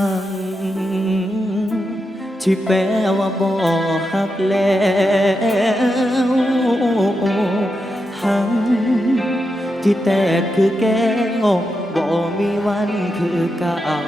ังที่แปลว่าบ่หักแล้วหังที่แตกคือแก้วบ่มีวันคือเก่า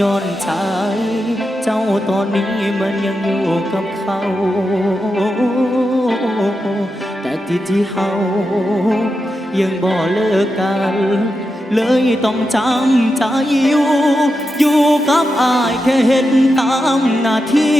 ย้อนใจเจ้าตอนนี้มันยังอยู่กับเขา แต่ที่ที่เฮายังบ่เลิกกัน เลยต้องจำใจอยู่ อยู่กับอายแค่เห็นตามหน้าที่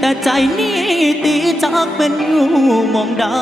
แต่ใจนี้ตีจากเป็นอยู่มองได้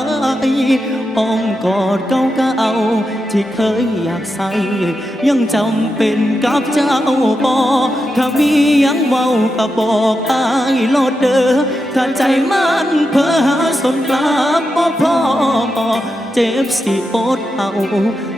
อ้อมกอดเก่าก็เอา ที่เคยอยากใส่ ยังจำเป็นกับเจ้าบอถ้ามียังเว้าก็บอกอายโลดเด้อถ้าใจมันเพ้อหาสนกลับบ่พอเจ็บสิอดา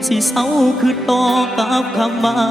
สิเศร้าคือต่อกับคำว่า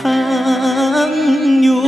หังอยู่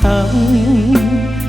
หัง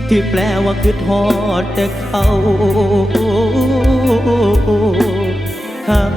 ที่แปลว่าคือทอดแต่เขาหัง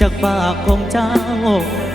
จากปากของเจ้า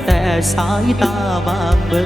แต่สายตาบางเบิ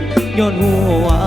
ดย้อนหัวา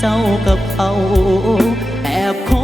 เจ้ากับเขา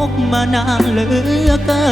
กมานานเหลือเกิ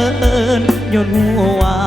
นย้อนหัวา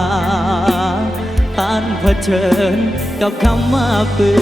กานเผชิญกับคำว่าปื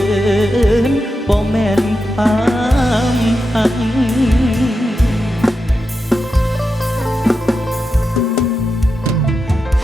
นบ่แม่นความหัง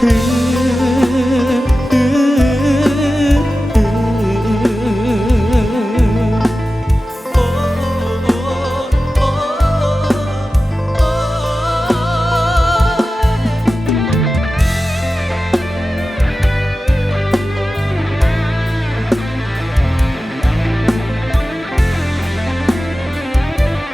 อยู่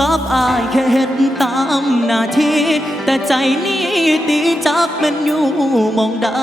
กับอายแค่เห็นตามหน้าที่ แต่ใจนี้ตีจักมันอยู่มองได้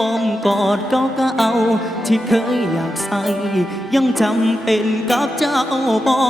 อ้อมกอดเก็ก็เอา ที่เคยอยากใส่ ยังจำเป็นกับเจ้าบอ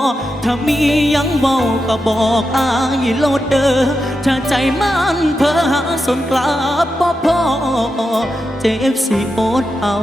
ถ้ามียังเบาก็บอกอายโลดเด้อถ้าใจมันเพ้อหา สนกลับบ่พอเจ็บสิอดเอา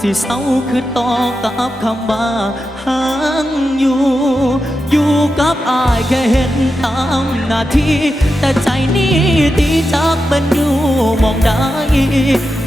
สิเศร้าคือตอกับคำว่าห่างอยู่ อยู่กับอายแค่เห็นตามหน้าที่แต่ใจนี้ตีจากเป็นอยู่มองได้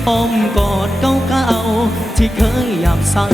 อ้อมกอดเก่าๆที่เคยอยากใส่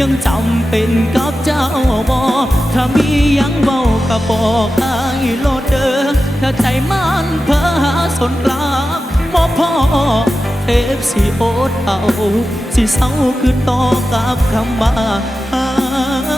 ยังจำเป็นกับเจ้าบอถ้ามียังเบาก็บอกอายโลดเด้อถ้าใจมันเพ้อ สนกลาบมอพ่อเทพสีโอดเอาสีเศร้าคือต่อกับคำว่าห่า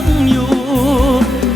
งอยู่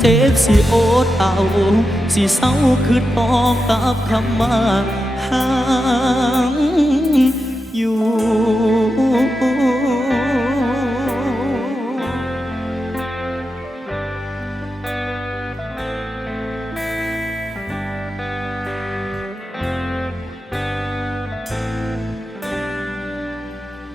เทพสีโอดเอาสีเศร้าคือต่อกับคำว่าห่าง